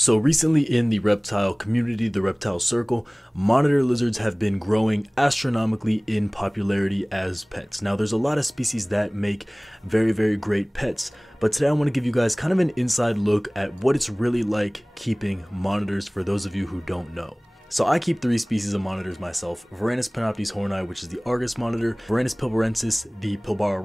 So recently in the reptile community, the reptile circle, monitor lizards have been growing astronomically in popularity as pets. Now there's a lot of species that make very, very great pets, but today I want to give you guys kind of an inside look at what it's really like keeping monitors for those of you who don't know. So I keep three species of monitors myself, Varanus panoptes horni, which is the Argus monitor, Varanus pilbarensis, the Pilbara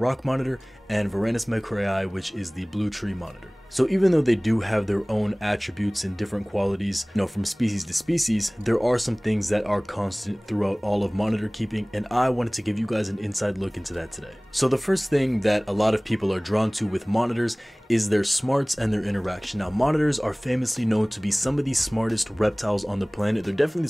rock monitor, and Varanus macraei, which is the blue tree monitor. So even though they do have their own attributes and different qualities, you know, from species to species, there are some things that are constant throughout all of monitor keeping, and I wanted to give you guys an inside look into that today. So the first thing that a lot of people are drawn to with monitors is their smarts and their interaction. Now monitors are famously known to be some of the smartest reptiles on the planet. They're definitely the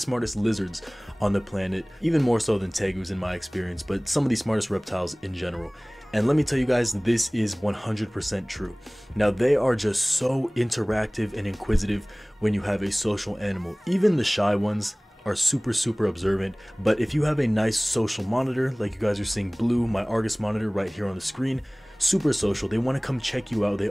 smartest lizards on the planet, even more so than tegus in my experience, but some of the smartest reptiles in general. And let me tell you guys, this is 100% true. Now, they are just so interactive and inquisitive when you have a social animal. Even the shy ones are super, super observant. But if you have a nice social monitor, like you guys are seeing Blue, my Argus monitor right here on the screen, super social. They want to come check you out. They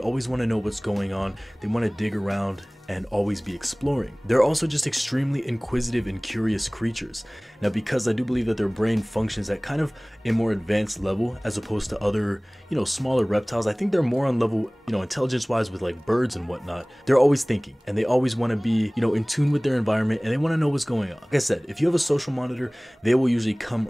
always want to know what's going on. They want to dig around and always be exploring. They're also just extremely inquisitive and curious creatures. Now because I do believe that their brain functions at kind of a more advanced level as opposed to other, you know, smaller reptiles, I think they're more on level, you know, intelligence wise with like birds and whatnot. They're always thinking and they always want to be, you know, in tune with their environment and they want to know what's going on. Like I said, if you have a social monitor, they will usually come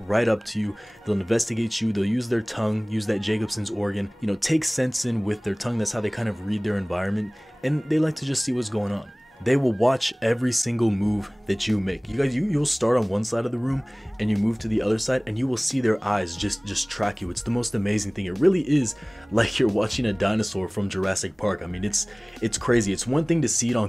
right up to you. They'll investigate you. They'll use their tongue, use that Jacobson's organ, you know, take sense in with their tongue. That's how they kind of read their environment and they like to just see what's going on they will watch every single move that you make. You guys, you, you'll start on one side of the room and you move to the other side and you will see their eyes just, just track you. It's the most amazing thing. It really is like you're watching a dinosaur from Jurassic Park. I mean, it's, it's crazy. It's one thing to see it on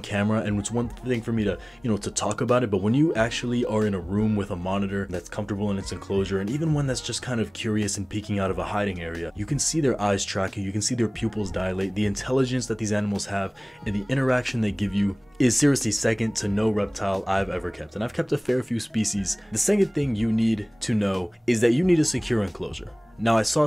camera and it's one thing for me to, you know, to talk about it. But when you actually are in a room with a monitor that's comfortable in its enclosure and even one that's just kind of curious and peeking out of a hiding area, you can see their eyes track you. You can see their pupils dilate, the intelligence that these animals have and the interaction they give you is seriously second to no reptile I've ever kept, and I've kept a fair few species. The second thing you need to know is that you need a secure enclosure. Now I saw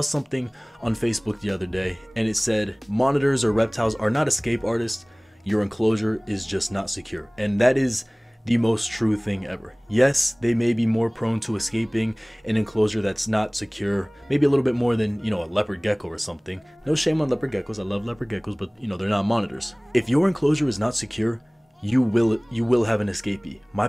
something on Facebook the other day and it said monitors or reptiles are not escape artists, your enclosure is just not secure. And that is the most true thing ever. Yes, they may be more prone to escaping an enclosure that's not secure, maybe a little bit more than, you know, a leopard gecko or something. No shame on leopard geckos, I love leopard geckos, but you know, they're not monitors. If your enclosure is not secure, you will you will have an escapee. My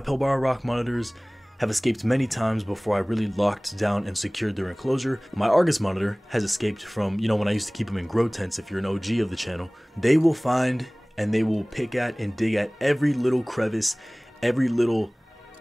Pilbara rock monitors have escaped many times before I really locked down and secured their enclosure. My Argus monitor has escaped from, you know, when I used to keep them in grow tents if you're an OG of the channel. They will find and they will pick at and dig at every little crevice every little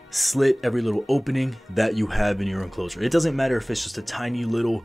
slit, every little opening that you have in your enclosure. It doesn't matter if it's just a tiny little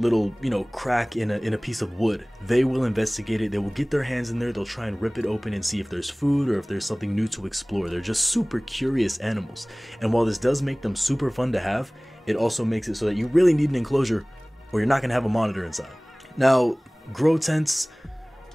little you know crack in a, in a piece of wood they will investigate it they will get their hands in there they'll try and rip it open and see if there's food or if there's something new to explore they're just super curious animals and while this does make them super fun to have it also makes it so that you really need an enclosure or you're not going to have a monitor inside now grow tents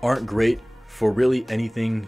aren't great for really anything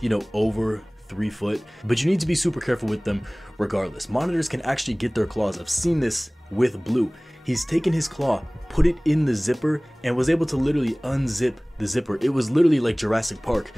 you know over three foot, but you need to be super careful with them regardless. Monitors can actually get their claws. I've seen this with Blue. He's taken his claw, put it in the zipper, and was able to literally unzip the zipper. It was literally like Jurassic Park.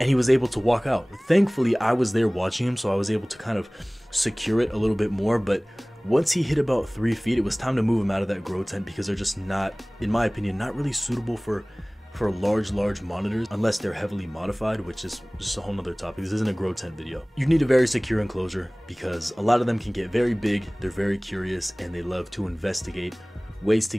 And he was able to walk out. Thankfully, I was there watching him, so I was able to kind of secure it a little bit more. But once he hit about three feet, it was time to move him out of that grow tent because they're just not, in my opinion, not really suitable for for large, large monitors, unless they're heavily modified, which is just a whole nother topic. This isn't a grow tent video. You need a very secure enclosure because a lot of them can get very big, they're very curious, and they love to investigate ways to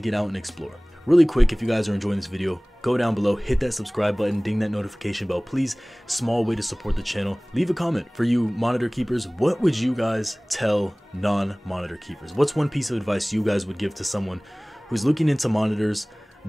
get out and explore. Really quick, if you guys are enjoying this video, go down below, hit that subscribe button, ding that notification bell, please. Small way to support the channel. Leave a comment for you monitor keepers. What would you guys tell non-monitor keepers? What's one piece of advice you guys would give to someone who's looking into monitors,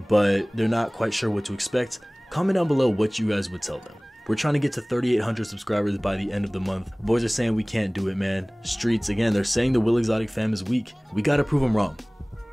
but they're not quite sure what to expect, comment down below what you guys would tell them. We're trying to get to 3,800 subscribers by the end of the month. Boys are saying we can't do it, man. Streets, again, they're saying the Will Exotic fam is weak. We gotta prove them wrong.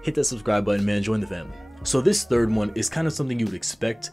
Hit that subscribe button, man. Join the family. So this third one is kind of something you would expect.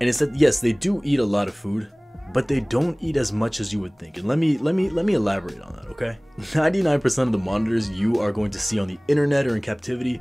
And it's that, yes, they do eat a lot of food, but they don't eat as much as you would think. And let me let me let me elaborate on that, okay? 99% of the monitors you are going to see on the internet or in captivity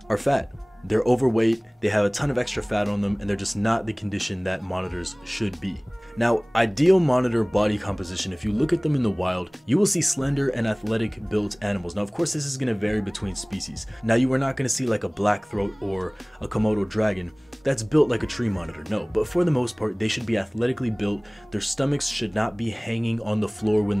are fat. They're overweight, they have a ton of extra fat on them, and they're just not the condition that monitors should be. Now, ideal monitor body composition, if you look at them in the wild, you will see slender and athletic built animals. Now, of course, this is going to vary between species. Now, you are not going to see like a black throat or a Komodo dragon that's built like a tree monitor, no, but for the most part, they should be athletically built. Their stomachs should not be hanging on the floor when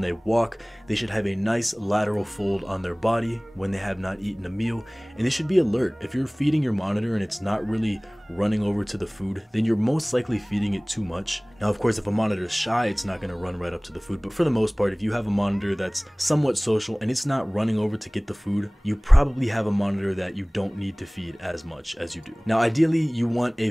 they walk. They should have a nice lateral fold on their body when they have not eaten a meal, and they should be alert. If you're feeding your monitor and it's not really running over to the food, then you're most likely feeding it too much. Now, of course, if a monitor is shy, it's not going to run right up to the food, but for the most part, if you have a monitor that's somewhat social and it's not running over to get the food, you probably have a monitor that you don't need to feed as much as you do. Now, ideally, you want a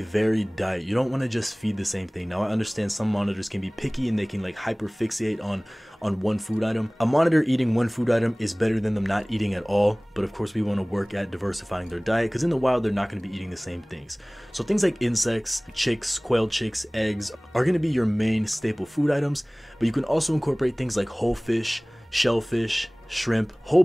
varied diet. You don't want to just feed the same thing. Now I understand some monitors can be picky and they can like hyper fixate on on one food item. A monitor eating one food item is better than them not eating at all, but of course we want to work at diversifying their diet because in the wild they're not going to be eating the same things. So things like insects, chicks, quail chicks, eggs are going to be your main staple food items, but you can also incorporate things like whole fish, shellfish, shrimp. Whole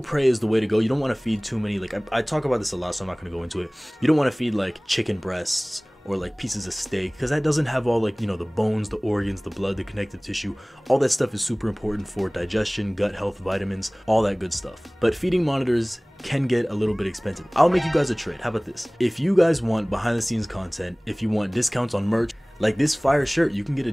prey is the way to go. You don't want to feed too many like I, I talk about this a lot so i'm not going to go into it. You don't want to feed like chicken breasts or like pieces of steak because that doesn't have all like you know the bones the organs the blood the connective tissue. All that stuff is super important for digestion gut health vitamins all that good stuff. But feeding monitors can get a little bit expensive. I'll make you guys a trade. How about this? If you guys want behind the scenes content if you want discounts on merch like this fire shirt, you can get a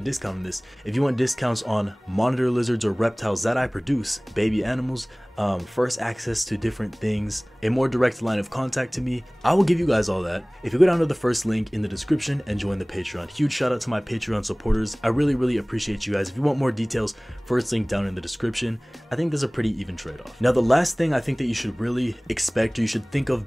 discount on this. If you want discounts on monitor lizards or reptiles that I produce, baby animals, um, first access to different things, a more direct line of contact to me, I will give you guys all that. If you go down to the first link in the description and join the Patreon. Huge shout out to my Patreon supporters. I really, really appreciate you guys. If you want more details, first link down in the description. I think there's a pretty even trade-off. Now, the last thing I think that you should really expect or you should think of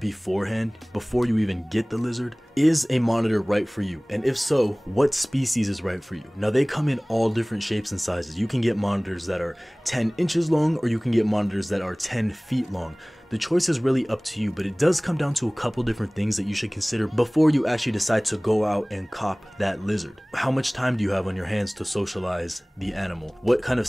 beforehand, before you even get the lizard, is a monitor right for you? And if so, what species is right for you? Now they come in all different shapes and sizes. You can get monitors that are 10 inches long or you can get monitors that are 10 feet long. The choice is really up to you, but it does come down to a couple different things that you should consider before you actually decide to go out and cop that lizard. How much time do you have on your hands to socialize the animal? What kind of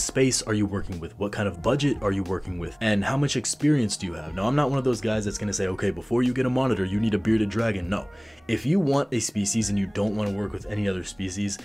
space are you working with? What kind of budget are you working with? And how much experience do you have? Now, I'm not one of those guys that's going to say, okay, before you get a monitor, you need a bearded dragon. No. If you want a species and you don't want to work with any other species,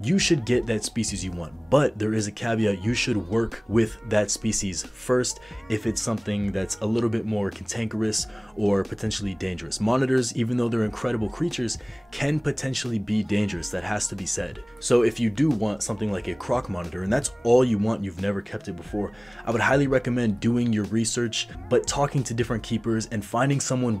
you should get that species you want. But there is a caveat, you should work with that species first if it's something that's a little bit more cantankerous or potentially dangerous. Monitors, even though they're incredible creatures, can potentially be dangerous, that has to be said. So if you do want something like a croc monitor, and that's all you want, you've never kept it before, I would highly recommend doing your research, but talking to different keepers and finding someone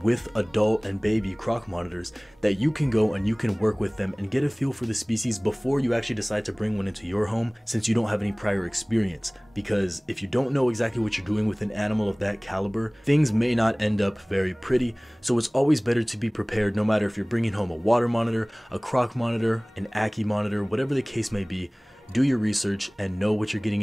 with adult and baby croc monitors that you can go and you can work with them and get a feel for the species before you actually decide to bring one into your home since you don't have any prior experience. Because if you don't know exactly what you're doing with an animal of that caliber, things may not end up very pretty. So it's always better to be prepared no matter if you're bringing home a water monitor, a croc monitor, an Ackie monitor, whatever the case may be, do your research and know what you're getting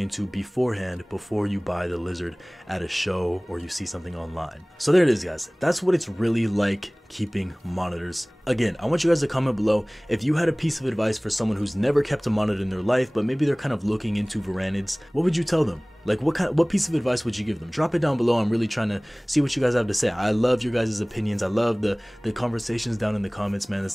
into beforehand before you buy the lizard at a show or you see something online. So there it is guys, that's what it's really like keeping monitors. Again, I want you guys to comment below if you had a piece of advice for someone who's never kept a monitor in their life, but maybe they're kind of looking into Varanids, what would you tell them? Like what kind of, what piece of advice would you give them? Drop it down below. I'm really trying to see what you guys have to say. I love your guys' opinions. I love the the conversations down in the comments, man. That's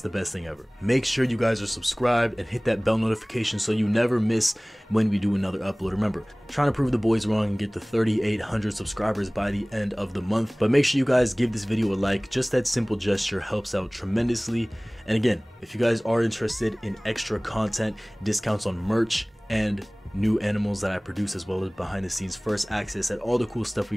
the best thing ever. Make sure you guys are subscribed and hit that bell notification so you never miss when we do another upload. Remember, trying to prove the boys wrong and get to 3,800 subscribers by the end of the month. But make sure you guys give this video a like. Just that simple gesture helps out tremendously. And again, if you guys are interested in extra content, discounts on merch, and new animals that I produce as well as behind the scenes first access at all the cool stuff we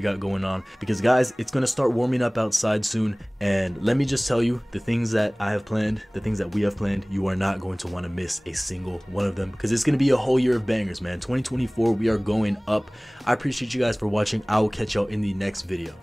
got going on. Because guys it's gonna start warming up outside soon. And let me just tell you the things that I have planned the things that we have planned you are not going to want to miss a single one of them. Because it's gonna be a whole year of bangers man. 2024 we are going up. I appreciate you guys for watching. I will catch y'all in the next video